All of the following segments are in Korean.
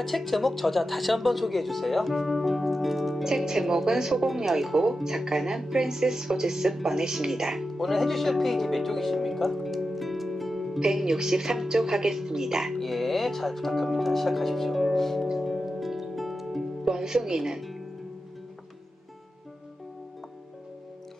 에리카 책 제목 저자 다시 한번 소개해 주세요. 책 제목은 소공녀이고 작가는 프랜시스 호즈스 버넷입니다. 오늘 해주실 페이지 몇 쪽이십니까? 163쪽 하겠습니다. 예, 잘 부탁합니다. 시작하십시오. 원숭이는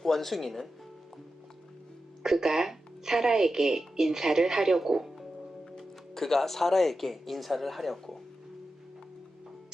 원숭이는 그가 사라에게 인사를 하려고 그가 사라에게 인사를 하려고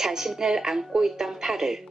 자신을 안고 있던 팔을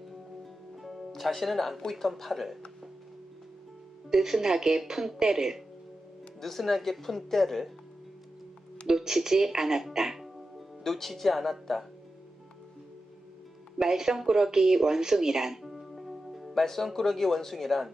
자신을 안고 있던 팔을 느슨하게 푼 때를 느슨하게 푼 때를 놓치지 않았다. 놓치지 않았다. 말썽꾸러기 원숭이란 말썽꾸러기 원숭이란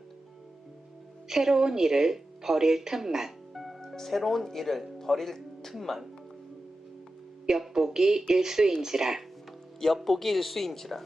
새로운 일을 벌일 틈만 새로운 일을 벌일 틈만 엿보기 일수인지라 엿보기 일 수인지라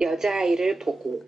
여자아이를 보고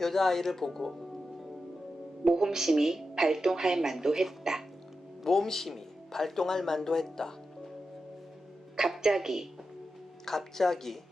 여자아이를 보고 모험심이 발동할 만도 했다. 모험심이 발동할 만도 했다. 갑자기 갑자기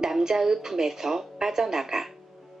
남자의 품에서 빠져나가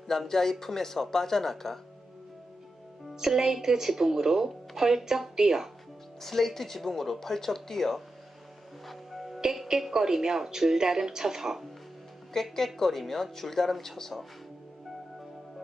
남자의 품에서 빠져나가 슬레이트 지붕으로 펄쩍 뛰어 슬레이트 지붕으로 펄쩍 뛰어 깨깨거리며 줄다름 쳐서. 꽥꽥거리며 줄다름 쳐서.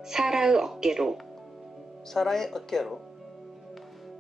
사라의 어깨로. 사라의 어깨로.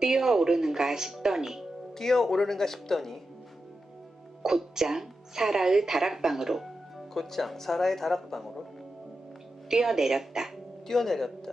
뛰어오르는가 싶더니. 뛰어오르는가 싶더니. 곧장 사라의 다락방으로. 곧장 사라의 다락방으로. 뛰어내렸다. 뛰어내렸다.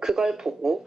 그걸 보고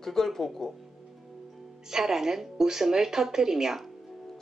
그걸 보고 사라는 웃음을 터뜨리며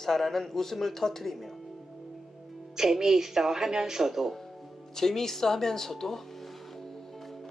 사라는 웃음을 터뜨리며 재미있어 하면서도 재미있어 하면서도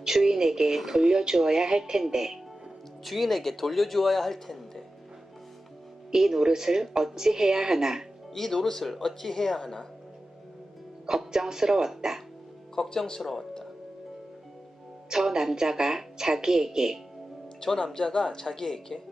주인에게 돌려주어야 할 텐데 주인에게 돌려주어야 할 텐데 이 노릇을 어찌 해야 하나 이 노릇을 어찌 해야 하나 걱정스러웠다. 걱정스러웠다. 저 남자가 자기에게 저 남자가 자기에게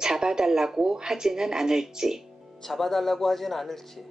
잡아달라고 하지는 않을지. 잡아달라고 하진 않을지.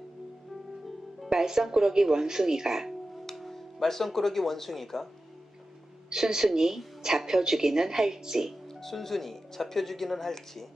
말썽꾸러기 원숭이가. 말썽꾸러기 원숭이가? 순순히 잡혀주기는 할지. 순순히 잡혀주기는 할지.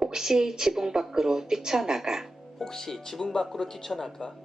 혹시 지붕 밖으로 뛰쳐나가. 혹시 지붕 밖으로 뛰쳐나가?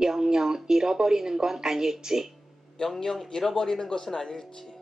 영영 잃어버리는 건 아닐지. 영영 잃어버리는 것은 아닐지.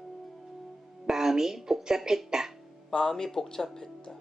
마음이 복잡했다. 마음이 복잡했다.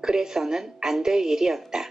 그래서는 안 될 일이었다.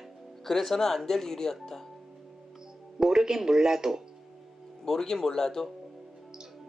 그래서는 안 될 일이었다. 모르긴 몰라도 모르긴 몰라도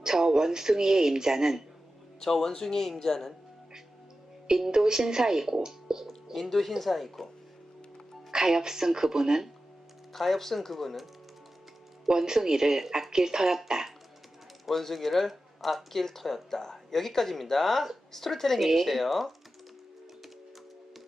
저 원숭이의 임자는 저 원숭이의 임자는 인도 신사이고 인도 신사이고 가엾은 그분은 가엾은 그분은 원숭이를 아낄 터였다. 원숭이를 아낄 터였다. 여기까지입니다. 스토리텔링 네. 해주세요.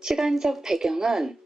시간적 배경은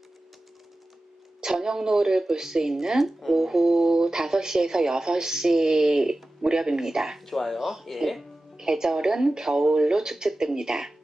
저녁 노을을 볼수 있는 음. 오후 5시에서 6시 무렵입니다. 좋아요. 예. 계절은 겨울로.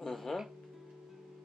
음흠.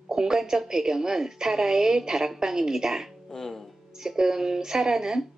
공간적 배경은 사라의 다락방입니다. 음. 지금 사라는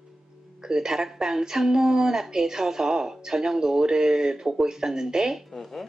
그 다락방 창문 앞에 서서 저녁 노을을 보고 있었는데 음흠.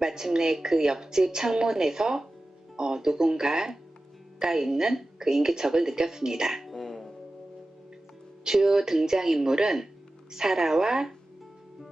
마침내 그 옆집 창문에서 어, 누군가가 있는 그 인기척을 느꼈습니다. 음. 주요 등장인물은 사라와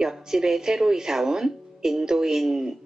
옆집에 새로 이사 온 인도인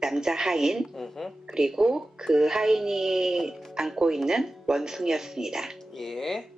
남자 하인 음흠. 그리고 그 하인이 안고 있는 원숭이였습니다. 예.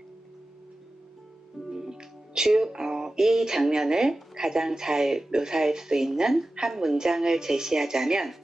주, 어, 이 장면을 가장 잘 묘사할 수 있는 한 문장을 제시하자면,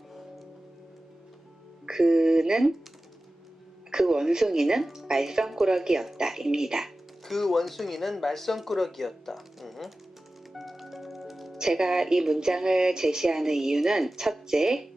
그는, 그 원숭이는 말썽꾸러기였다. 입니다. 그 원숭이는 말썽꾸러기였다. 음흠. 제가 이 문장을 제시하는 이유는 첫째,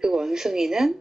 그 원숭이는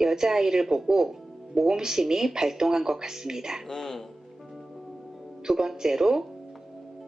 여자아이를 보고 모험심이 발동한 것 같습니다. 음. 두 번째로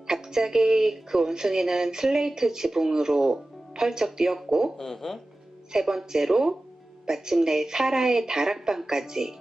갑자기 그 원숭이는 슬레이트 지붕으로 펄쩍 뛰었고 음흠. 세 번째로 마침내 사라의 다락방까지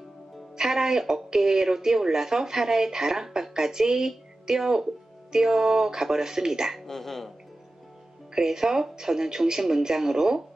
사라의 어깨로 뛰어올라서 사라의 다락방까지 뛰어 뛰어 가 버렸습니다. 음흠. 그래서 저는 중심 문장으로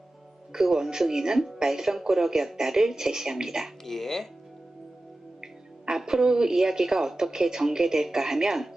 그 원숭이는 말썽꾸러기였다를 제시합니다. 예. 앞으로 이야기가 어떻게 전개될까 하면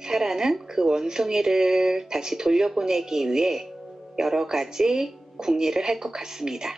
사라는 그 원숭이를 다시 돌려보내기 위해 여러 가지 궁리를 할 것 같습니다.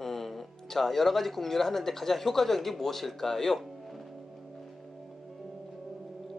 음, 자 여러 가지 궁리를 하는데 가장 효과적인 게 무엇일까요?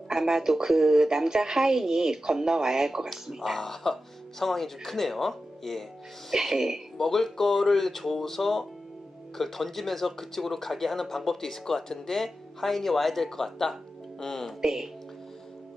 아마도 그 남자 하인이 건너와야 할 것 같습니다. 아 상황이 좀 크네요. 예. 네, 먹을 거를 줘서 그걸 던지면서 그쪽으로 가게 하는 방법도 있을 것 같은데 하인이 와야 될 것 같다. 음, 네.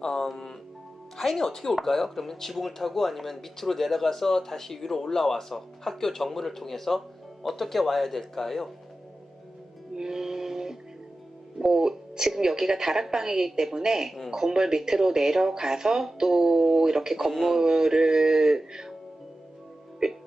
음, 하인이 어떻게 올까요? 그러면 지붕을 타고 아니면 밑으로 내려가서 다시 위로 올라와서 학교 정문을 통해서 어떻게 와야 될까요? 음, 뭐 지금 여기가 다락방이기 때문에 음. 건물 밑으로 내려가서 또 이렇게 건물을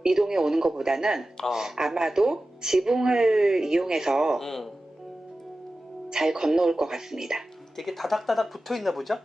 이동해 오는 것보다는 아, 아마도 지붕을 이용해서 음, 잘 건너올 것 같습니다. 되게 다닥다닥 붙어 있나 보죠?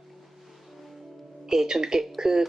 예, 좀 이렇게 그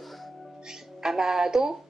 아마도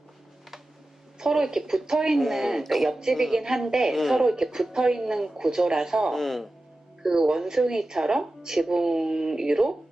서로 이렇게 붙어 있는 음. 옆집이긴 한데 음. 서로 이렇게 붙어 있는 구조라서 음, 그 원숭이처럼 지붕 위로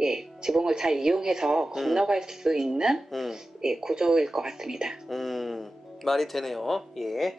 예, 지붕을 잘 이용해서 건너갈 수 있는 음, 예, 구조일 것 같습니다. 음, 말이 되네요. 예.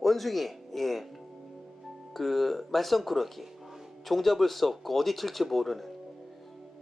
원숭이, 예. 그 말썽꾸러기, 종잡을 수 없고 어디 튈지 모르는.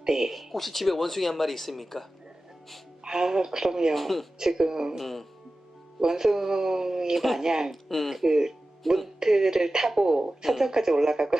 네. 혹시 집에 원숭이 한 마리 있습니까? 아, 그럼요. 지금 음, 원숭이 마냥 음. 그 문틀을 타고 천장까지 올라가고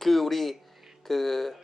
그 우리 그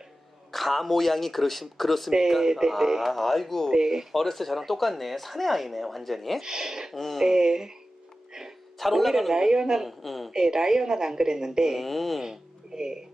가 모양이 그러시, 그렇습니까? 네, 네, 네. 아, 아이고 네. 어렸을 때 저랑 똑같네. 사내 아이네 완전히. 음, 네. 잘 오히려 올라가는. 라이언은 음, 음, 네, 라이언은 안 그랬는데 음, 예,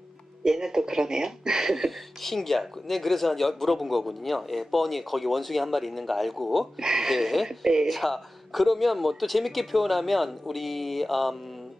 얘는 또 그러네요. 신기하고. 네, 그래서 여- 물어본 거거든요. 예, 뻔히 거기 원숭이 한 마리 있는 거 알고. 네. 네. 자, 그러면 뭐 또 재밌게 표현하면 우리 음,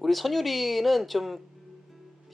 우리 선율이는 좀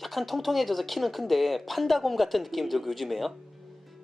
약간 통통해져서 키는 큰데 판다곰 같은 느낌 들고 요즘에요.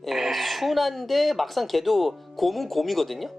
예, 순한데 막상 걔도 곰은 곰이거든요.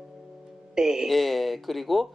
네. 예, 그리고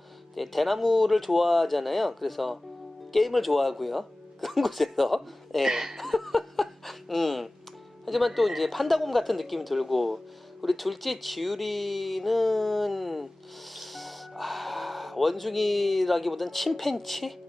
대나무를 좋아하잖아요. 그래서 게임을 좋아하고요. 그런 곳에서 예. 음. 하지만 또 이제 판다곰 같은 느낌이 들고 우리 둘째 지율이는 아, 원숭이라기보단 침팬치?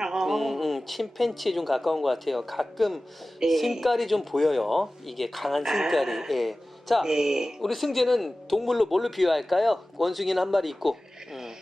어, 음, 음, 침팬치에 좀 가까운 것 같아요. 가끔 네. 승깔이 좀 보여요. 이게 강한 승깔이. 아. 예. 자, 네. 우리 승재는 동물로 뭘로 비유할까요? 원숭이는 한 마리 있고. 음.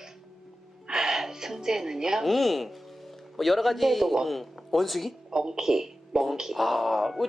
아, 승재는요? 음. 뭐 여러 가지 원- 음. 원숭이? 멍키. 멍키. 아, 뭐,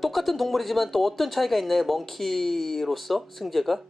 똑같은 동물이지만 또 어떤 차이가 있나요? 멍키로서 승재가?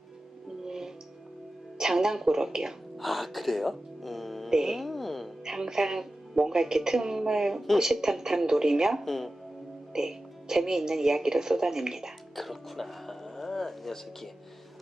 음, 장난꾸러기요. 아, 그래요? 음. 네. 항상 뭔가 이렇게 틈을 호시탐탐 노리며 음. 네, 재미있는 이야기를 쏟아냅니다. 그렇구나. 이 녀석이.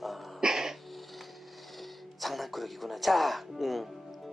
아. 장난꾸러기구나. 자, 음.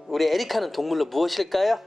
우리 에리카는 동물로 무엇일까요?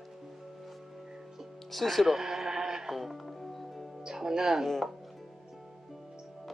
스스로. 아, 음. 저는 음.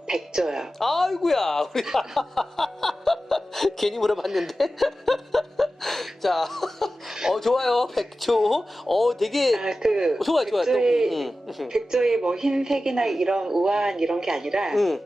백조요. 아이구야 우리 괜히 물어봤는데 자, 어 좋아요 백조 어 되게 아, 그 좋아 좋아 백조의, 응, 응, 백조의 뭐 흰색이나 이런 우아한 이런 게 아니라 응.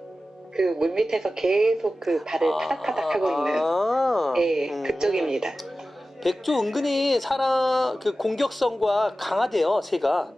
그물 밑에서 계속 그 발을 파닥파닥 하고 있는 아, 예, 음. 그쪽입니다. 백조 은근히 사람 그 공격성과 강하대요 새가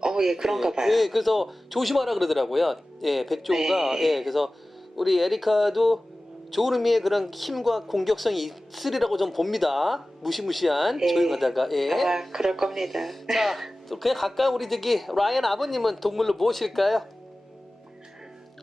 어, 예, 그런가 예, 봐요. 예, 그래서 조심하라 그러더라고요 예 백조가 네. 예 그래서 우리 에리카도 좋은 의미의 그런 힘과 공격성이 있으리라고 좀 봅니다 무시무시한 예. 조용하다가 예. 아마 그럴 겁니다. 자, 또 그냥 가까운 우리 저기 라이언 아버님은 동물로 무엇일까요?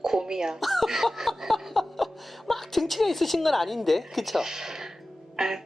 곰이요. 막 등치가 있으신 건 아닌데, 그쵸? 아,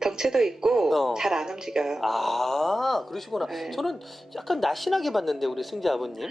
덩치도 있고 어. 잘 안 움직여요. 아, 그러시구나. 네. 저는 약간 날씬하게 봤는데 우리 승재 아버님.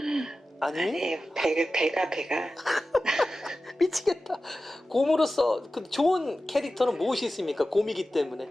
아니? 아니에요. 배, 배가 배가 미치겠다. 곰으로서 그 좋은 캐릭터는 무엇이 있습니까? 곰이기 때문에.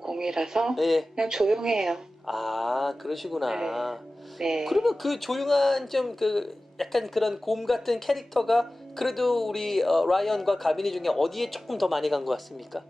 공이라서 예. 그냥 조용해요. 아 그러시구나. 네. 그러면 그 조용한 좀 그 약간 그런 곰 같은 캐릭터가 그래도 우리 어, 라이언과 가빈이 중에 어디에 조금 더 많이 간 것 같습니까?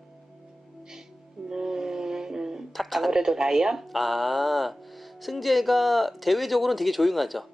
음, 다 가- 아무래도 라이언? 아 승재가 대외적으로는 되게 조용하죠.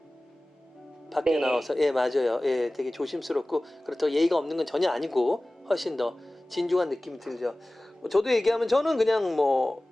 밖에 네. 나와서 예 맞아요. 예 되게 조심스럽고 그렇다고 예의가 없는 건 전혀 아니고 훨씬 더 진중한 느낌이 들죠. 뭐 저도 얘기하면 저는 그냥 뭐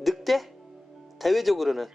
늑대 대외적으로는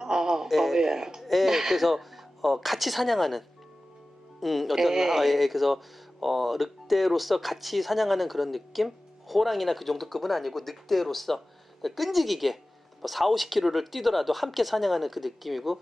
어, 네. 어울려요. 예 그래서 어, 같이 사냥하는 음 어떤 네. 아, 예 그래서 어, 늑대로서 같이 사냥하는 그런 느낌 호랑이나 그 정도 급은 아니고 늑대로서 끈질기게 뭐 4, 50km를 뛰더라도 함께 사냥하는 그 느낌이고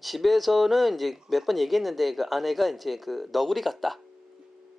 집에서는 이제 몇 번 얘기했는데 그 아내가 이제 그 너구리 같다.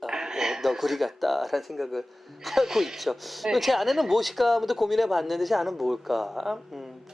아, 예, 너구리 같다라는 생각을 하고 있죠. 네. 제 아내는 무엇일까 하면서 고민해 봤는데 제 아내는 뭘까? 음,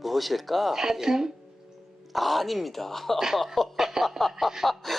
무엇일까? 예. 사슴? 아, 아닙니다.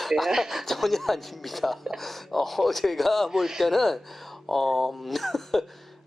그래요? 전혀 아닙니다. 어, 제가 볼 때는 어, 음,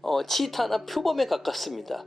어, 치타나 표범에 가깝습니다.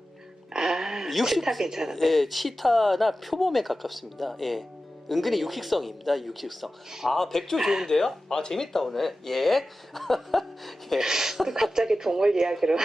아, 60 치타 괜찮은데. 예, 치타나 표범에 가깝습니다. 예. 은근히 육식성입니다. 육식성. 아, 백조 좋은데요? 아, 재밌다 오늘. 예. 예. 또 갑자기 동물 이야기로.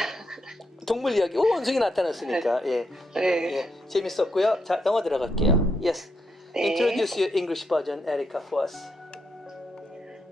동물 이야기. 오, 원숭이 나타났으니까. 예. 네. 예. 재밌었고요. 자, 영어 들어갈게요. Yes. 네. Introduce your English version, Erica, for us.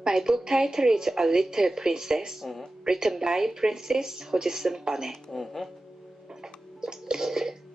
My book title is A Little Princess, 음, written by Princess 호지슨 버넷. 음,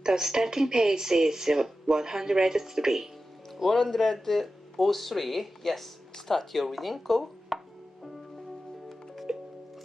The starting page is 103. 103. Yes. Start your reading. Go.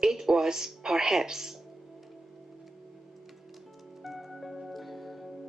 It was perhaps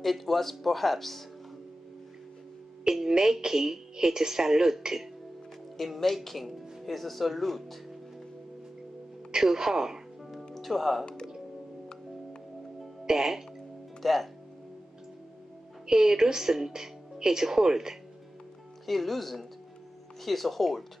It was perhaps in making his salute in making his salute to her to her that that he loosened his hold he loosened his hold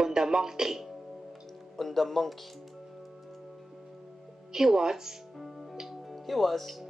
on the monkey. on the monkey. He was He was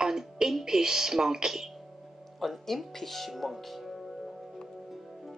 an impish monkey an impish monkey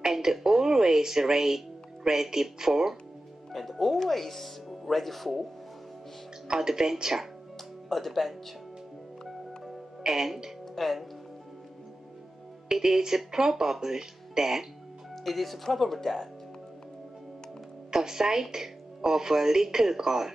and always re- ready for and always ready for adventure. adventure. And And it is probable that it is probable that the sight of a little girl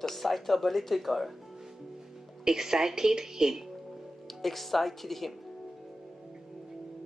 the sight of a little girl excited him. excited him.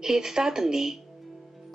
He suddenly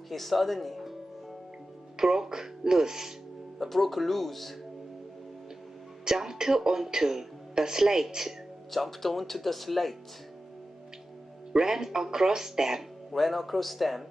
He suddenly broke loose, broke loose, jumped onto the slate, jumped onto the slate, ran across them, ran across them,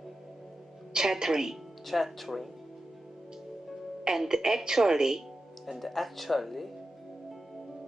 chattering, chattering, and actually and actually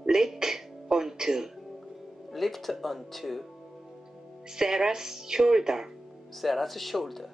lit onto leaped onto Sarah's shoulder. Sarah's shoulder.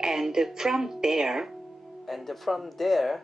And from there, And from there,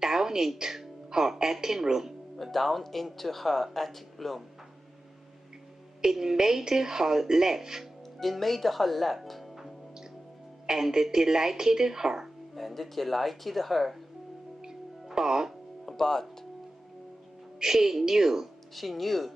down into her attic room. Down into her attic room. It made her laugh It made her laugh and delighted her. and delighted her, But but she knew she knew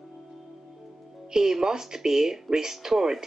he must be restored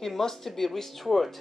he must be restored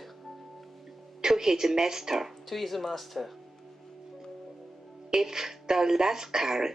to his master. to his master. If the rascal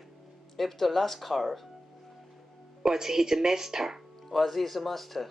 If the last car was his master, was his master,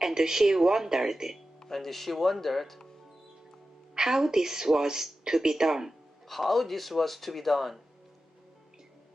and she wondered. And she wondered how this was to be done. how this was to be done.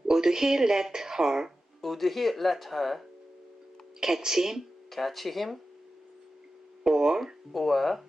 Would he let her Would he let her catch him, catch him, or or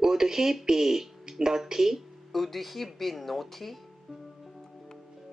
would he be naughty? would he be naughty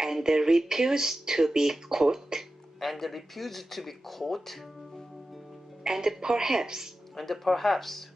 and refuse to be caught, and refuse to be caught, and perhaps and perhaps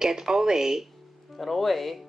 get away run away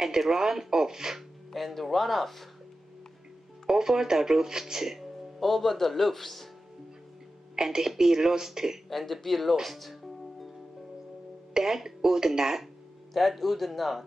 and run off and run off over the roofs over the roofs and be lost. and be lost. That would not That would not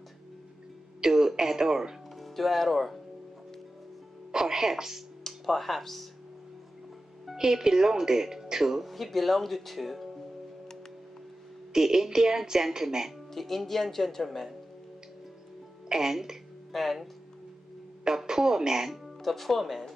do at all. do at all. Perhaps Perhaps he belonged to he belonged to the Indian gentleman the Indian gentleman and and the poor man the poor man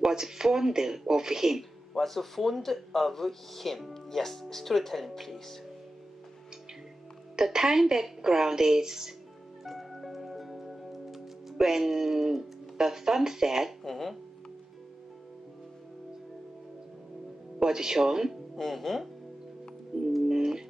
was fond of him. was fond of him. Yes, storytelling, please. The time background is when the sunset Mm-hmm. was shown. Mm-hmm. Mm,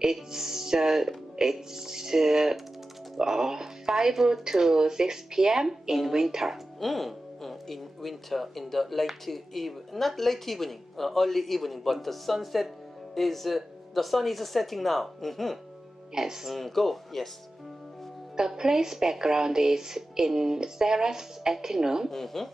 it's uh, it's uh, uh, five to six p.m. in winter. Mm. Mm. In winter, in the late evening, not late evening, uh, early evening, but the sunset is uh, the sun is setting now. Mm-hmm. Yes. Mm, go. Yes. The place background is in Sarah's acting room. Mm-hmm.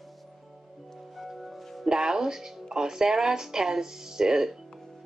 Now, uh, Sarah stands uh,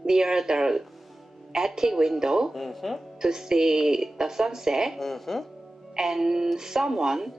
near the attic window Mm-hmm. to see the sunset, Mm-hmm. and someone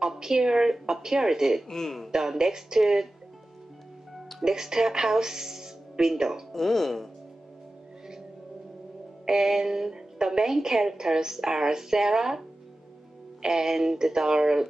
appeared appeared Mm. the next next house window, Mm. and the main characters are Sarah and the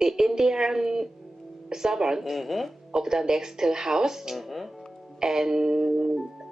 the Indian servant Mm-hmm. of the next house Mm-hmm. and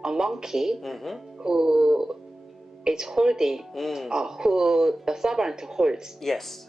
a monkey Mm-hmm. who is holding Mm. uh, who the servant holds. Yes.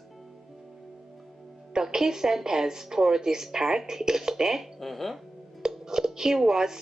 The key sentence for this part is that Mm-hmm. he was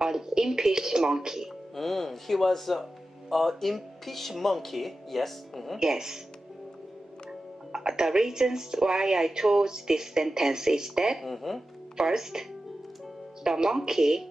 an impish monkey. Mm. He was a impish monkey. Yes. Mm-hmm. Yes. Uh, The reasons why I chose this sentence is that Mm-hmm. first, the monkey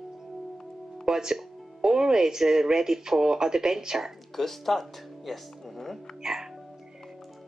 was always uh, ready for adventure. Good start. Yes. Mm-hmm. Yeah.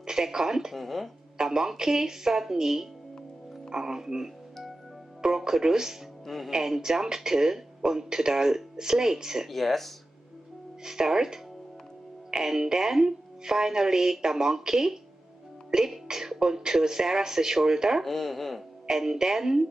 Second, Mm-hmm. the monkey suddenly um, broke loose Mm-hmm. and jumped onto the slates. Yes. Third, and then finally the monkey leaped onto Sarah's shoulder Mm-hmm. and then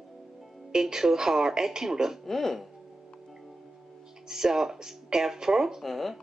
into her eating room. Mm. So therefore, Mm-hmm.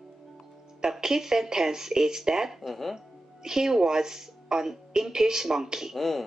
the key sentence is that Mm-hmm. he was an impish monkey. Mm.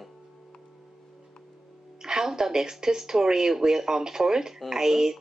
How the next story will unfold, I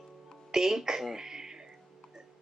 think Mm.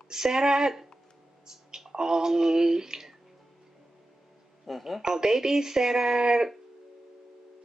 Sarah, um, Mm-hmm. uh, baby Sarah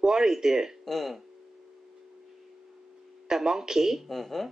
worried Mm. the monkey Mm-hmm.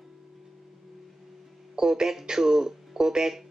go back to go back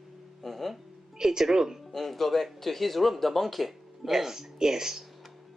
Mm-hmm. his room. Mm. Go back to his room. The monkey. Mm. Yes, yes,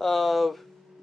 Uh,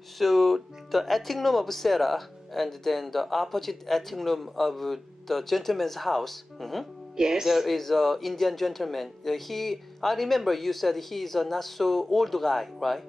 so the acting room of Sarah, and then the opposite acting room of the gentleman's house. Mhm. Yes, There is a Indian gentleman. Uh, he, I remember you said he is a not so old guy, right?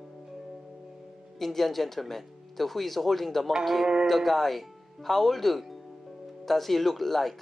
Indian gentleman, the who is holding the monkey, the Uh, guy. How old does he look like?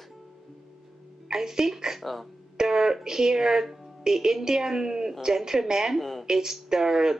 I think Uh, the here the Indian Mm. gentleman Mm. is the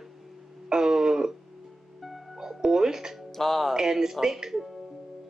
uh, old ah, and uh, sick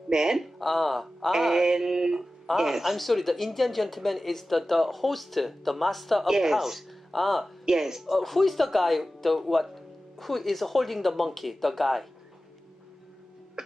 man, ah, ah, and ah. yes. I'm sorry. The Indian gentleman is the, the host, the master of the house. Ah, yes, uh, who is the guy? The what? Who is holding the monkey? The guy.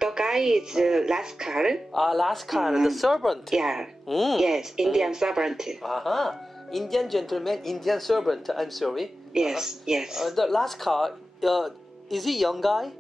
the guy is uh, Lascar. Ah, Lascar, the Mm. servant. Yeah, Mm. yes, Indian servant. Aha. Indian gentleman, Indian servant. I'm sorry. Yes, yes. Uh, the Lascar, uh, is he young guy?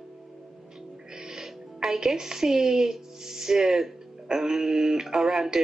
I guess it's uh, um, around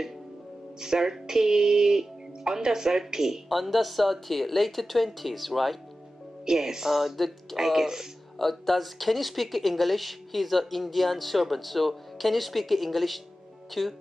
30, under 30. Under 30, late 20s, right? Yes, Uh, the, I uh, guess. Uh, does can you speak English? He's an Indian servant, so can you speak English too?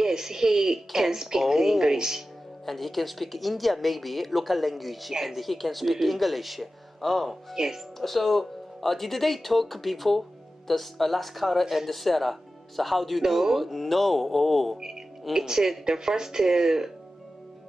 Yes, he can, Can- speak oh. English. And he can speak India maybe local language, Yes. and he can speak Mhm. English. Oh, Yes. so uh, did they talk before the uh, Laskara and Sarah? So how do you No. do? No. Oh. Mm. It's uh, the first uh,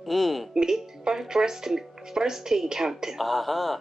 Mm. meet, first first encounter. Aha.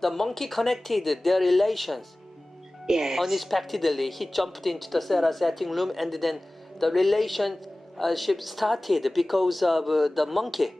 The monkey connected their relations. Yes. Unexpectedly, he jumped into the Sarah setting room, and then the relationship started because of uh, the monkey.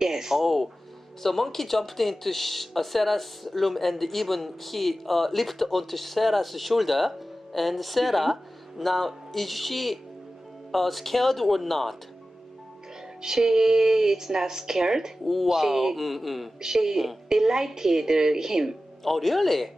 Yes. Oh, so monkey jumped into uh, Sarah's room, and even he uh, lifted onto Sarah's shoulder. And Sarah, now is she uh, scared or not? She is not scared. Wow. She- Mm-mm. She delighted him. Oh, really?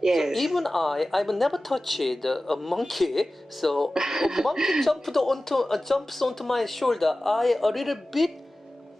Yes. So even I, I've never touched a monkey. So a monkey jumped onto uh, jumps onto my shoulder. I a little bit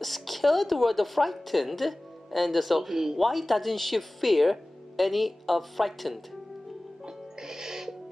scared or frightened, and so Mhm. why doesn't she feel any uh, frightened?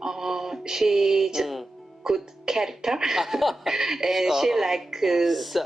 Uh, she's Mm. good character, and she Uh, like uh, so,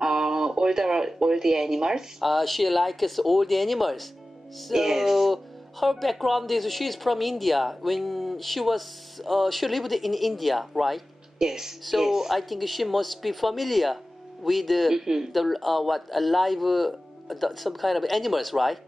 uh, older all the animals. uh, she likes all the animals. So Yes. her background is she's from India. When she was uh, she lived in India, right? Yes. So yes. I think she must be familiar with uh, Mhm. the uh, what alive uh, the, some kind of animals, right?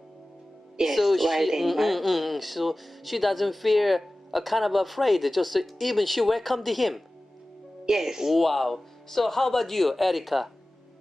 yes, so she mm, animal. mm, mm, mm. so she doesn't feel uh, kind of afraid. Just uh, even she welcomed him. Yes. Wow. So how about you, Erica?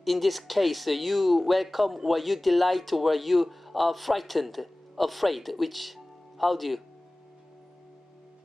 In this case, uh, you welcome or you delight or you are frightened, afraid? Which? How do you?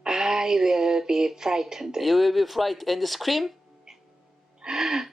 I will be frightened. You will be frightened and scream?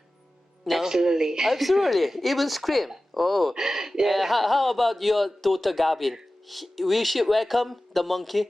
No. Absolutely. Absolutely, even scream. Oh, Yeah. Uh, how, how about your daughter Gavin? Will she welcome the monkey?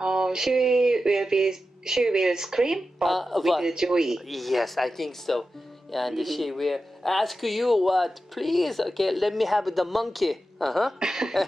Uh, she will be. She will scream, but Uh, with what? joy. Yes, I think so. And she will ask you what, please. Okay, let me have the monkey. Uh huh.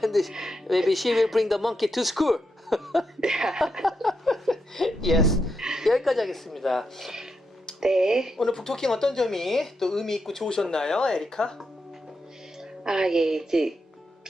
and maybe she will bring the monkey to school. yes. 여기까지 하겠습니다. 네. 오늘 북토킹 어떤 점이 또 의미 있고 좋으셨나요, 에리카? 아, 예, 이제,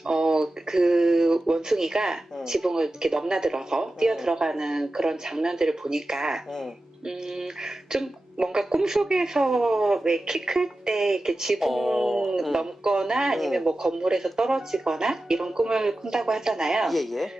어, 그 원숭이가 음. 지붕을 이렇게 넘나들어서 뛰어 들어가는 그런 장면들을 보니까, 응. 음, 좀 뭔가 꿈속에서 왜 키 클 때 이렇게 지붕 어, 음. 넘거나 아니면 음. 뭐 건물에서 떨어지거나 이런 꿈을 꾼다고 하잖아요. 예, 예.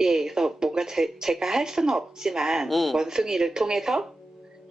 예, 그래서 뭔가 제, 제가 할 수는 없지만 음. 원숭이를 통해서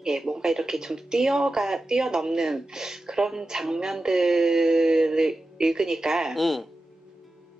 예, 뭔가 이렇게 좀 뛰어가 뛰어넘는 그런 장면들을 읽으니까 응.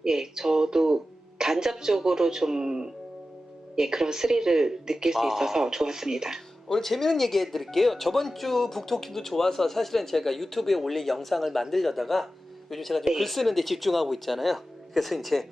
예, 저도 간접적으로 좀 예, 그런 스릴을 느낄 수 아. 있어서 좋았습니다. 오늘 재미있는 얘기 해드릴게요. 저번 주 북토킹도 좋아서 사실은 제가 유튜브에 올릴 영상을 만들려다가 요즘 제가 좀 네. 글 쓰는데 집중하고 있잖아요. 그래서 이제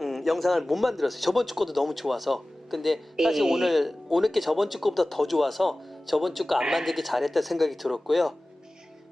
음, 영상을 못 만들었어요. 저번 주 거도 너무 좋아서. 근데 사실 네. 오늘 오늘 게 저번 주 거보다 더 좋아서 저번 주 거 안 만들기 잘했다 생각이 들었고요.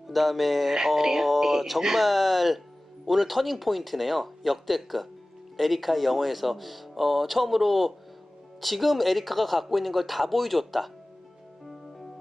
그다음에? 어, 네. 정말 오늘 터닝 포인트네요. 역대급 에리카의 영어에서 어, 처음으로 지금 에리카가 갖고 있는 걸 다 보여줬다.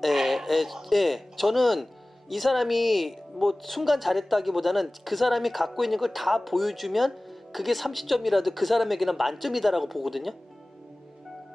예, 예, 예. 저는 이 사람이 뭐 순간 잘했다기보다는 그 사람이 갖고 있는 걸 다 보여주면 그게 30점이라도 그 사람에게는 만점이다라고 보거든요.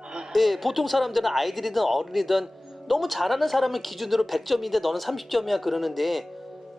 아, 예, 보통 사람들은 아이들이든 어른이든 너무 잘하는 사람을 기준으로 100점인데 너는 30점이야 그러는데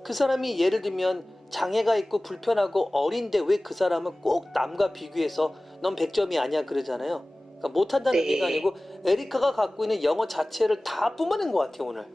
그 사람이 예를 들면 장애가 있고 불편하고 어린데 왜 그 사람은 꼭 남과 비교해서 넌 100점이 아니야 그러잖아요. 그러니까 못한다는 네. 의미가 아니고 에리카가 갖고 있는 영어 자체를 다 뿜어낸 것 같아요 오늘.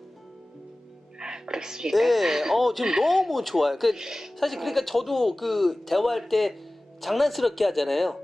그렇습니까? 네, 어 지금 너무 좋아요. 그 사실 그러니까 저도 그 대화할 때 장난스럽게 하잖아요.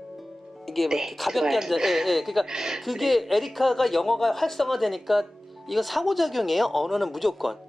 이게 뭐 네, 가볍게. 한다. 예, 예. 그러니까 그게 에리카가 영어가 활성화되니까 이건 상호작용이에요. 언어는 무조건.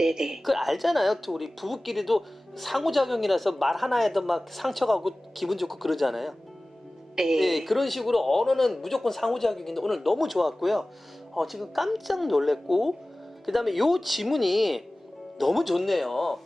네네. 그걸 알잖아요. 또 우리 부부끼리도 상호작용이라서 말 하나에도 막 상처가고 기분 좋고 그러잖아요. 네. 예, 그런 식으로 언어는 무조건 상호작용인데 오늘 너무 좋았고요. 어, 지금 깜짝 놀랐고 그다음에 요 지문이 너무 좋네요.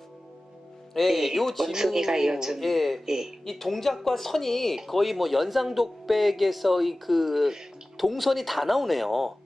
예, 네, 요 지문 원숭이가 이어준. 예, 예. 이 동작과 선이 거의 뭐 연상독백에서의 그 동선이 다 나오네요.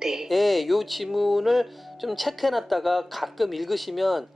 네. 예, 요 지문을 좀 체크해놨다가 가끔 읽으시면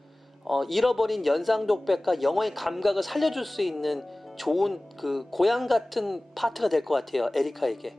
어, 잃어버린 연상독백과 영어의 감각을 살려줄 수 있는 좋은 그 고향 같은 파트가 될 것 같아요. 에리카에게.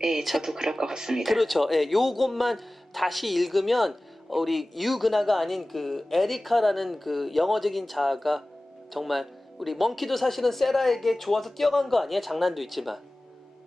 네, 저도 그럴 것 같습니다. 그렇죠. 예, 요것만 다시 읽으면 우리 유그나가 아닌 그 에리카라는 그 영어적인 자아가 정말 우리 멍키도 사실은 세라에게 좋아서 뛰어간 거 아니에요? 장난도 있지만.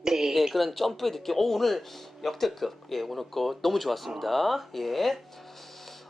네, 예, 그런 점프의 느낌. 오, 오늘 역대급. 예, 오늘 거 너무 좋았습니다. 예.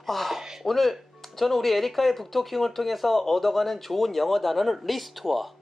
아, 오늘 저는 우리 에리카의 북토킹을 통해서 얻어가는 좋은 영어 단어는 리스토어.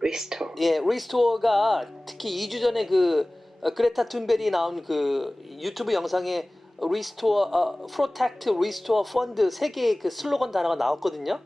리스토. 예, 리스토어가 특히 2주 전에 그 어, 그레타 툰베리 나온 그 유튜브 영상에 리스토어, 어, 프로텍트 리스토어 펀드 세 개의 그 슬로건 단어가 나왔거든요.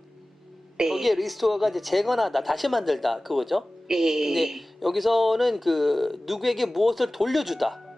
네, 거기에 리스토어가 이제 재건하다, 다시 만들다 그거죠. 예, 여기서는 그 누구에게 무엇을 돌려주다.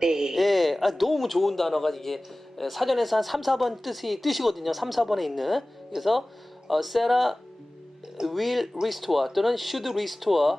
네, 예, 아, 너무 좋은 단어가 이게 에, 사전에서 한 3, 4번 뜻이 뜻이거든요. 3, 4번에 있는. 그래서 어, Sarah will restore 또는 should restore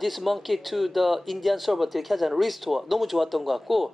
this monkey to the Indian servant 이렇게 하잖아요. restore 너무 좋았던 것 같고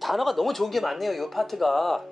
단어가 너무 좋은 게 많네요. 이 파트가.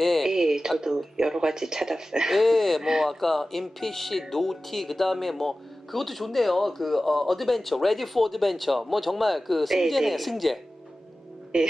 예. 예, 저도 여러 가지 찾았어요. 예, 뭐 아까 임피시, 노티, 그 다음에 뭐 그것도 좋네요. 그 어, 어드벤처, 레디 포 어드벤처, 뭐 정말 그 승재네, 네, 네. 승재. 예,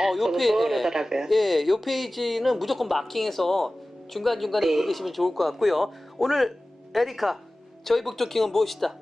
어, 요 저도 페, 예. 예, 요 페이지는 무조건 마킹해서 중간 중간에 네. 읽으시면 좋을 것 같고요. 오늘 에리카, 저희 북토킹은 무엇이다?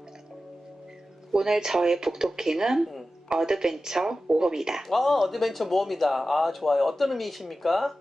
오늘 저의 북토킹은 음. 어드벤처 모험이다. 아, 어드벤처 모험이다. 아, 좋아요. 어떤 의미이십니까?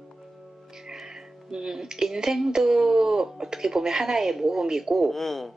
음, 인생도 어떻게 보면 하나의 모험이고 음,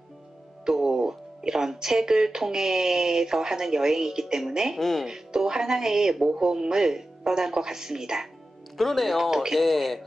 또 이런 책을 통해서 하는 여행이기 때문에 음. 또 하나의 모험을 떠난 것 같습니다. 그러네요. 어떻게? 예.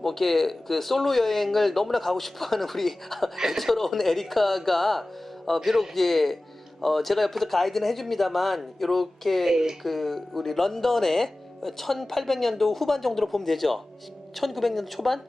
뭐 이렇게 그 솔로 여행을 너무나 가고 싶어하는 우리 애처로운 에리카가 어, 비록 이제 어, 제가 옆에서 가이드는 해줍니다만 이렇게 네. 그 우리 런던에 1800년도 후반 정도로 보면 되죠. 1900년도 초반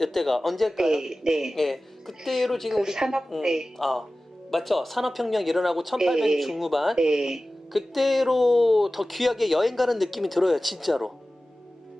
이때가 언제일까요? 네, 네. 예, 그때로 지금 그 우리 산업, 음, 네, 아 맞죠. 산업혁명 일어나고 1800 네. 중후반 네, 그때로 더 귀하게 여행 가는 느낌이 들어요, 진짜로.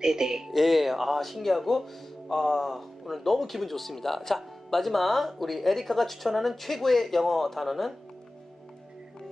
네, 네. 예, 아 신기하고 아 오늘 너무 기분 좋습니다. 자 마지막 우리 에리카가 추천하는 최고의 영어 단어는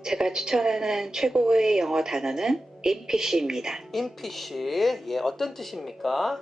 제가 추천하는 최고의 영어 단어는 NPC입니다. 인피시. 예, 어떤 뜻입니까?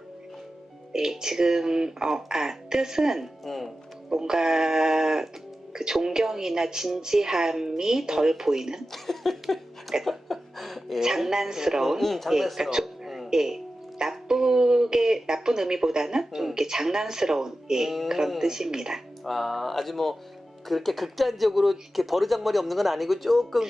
네, 지금 어, 아 뜻은 음, 뭔가 그 존경이나 진지함이 덜 보이는 예. 장난스러운, 음, 음, 장난스러운. 예, 그러니까 좀- 음. 예 나쁘게 나쁜 의미보다는 좀 음. 이렇게 장난스러운 예 음. 그런 뜻입니다. 아 아주 뭐 그렇게 극단적으로 이렇게 버르장머리 없는 건 아니고 조금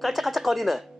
깔짝깔짝거리는.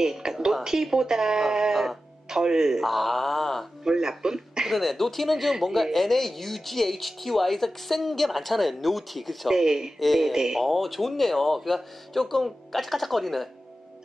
예, 그러니까 아, 노티보다 아, 덜, 아, 덜 나쁜? 그러네. 노티는 좀 뭔가 예. N A U G H T Y에서 센 게 많잖아요. 노티, 그렇죠? 네, 예. 네, 네. 어, 좋네요. 그러니까 조금 까짝까짝거리는.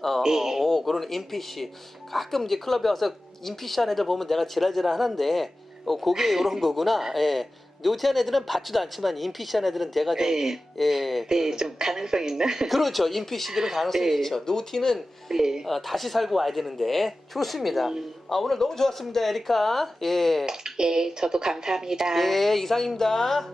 어, 예. 어, 어, 그런 인피시. 가끔 이제 클럽에 와서 인피시한 애들 보면 내가 지랄지랄 하는데, 어, 그게 이런 거구나. 예. 노티한 애들은 받지도 않지만 인피시한 애들은 내가 좀, 네, 예. 네, 좀 가능성 있는. 그렇죠. 인피시들은 가능성이 네. 있죠. 노티는 네. 어, 다시 살고 와야 되는데. 좋습니다. 음, 아, 오늘 너무 좋았습니다, 에리카. 예. 예, 저도 감사합니다. 예, 이상입니다.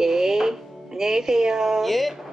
예, 안녕히 계세요. 예.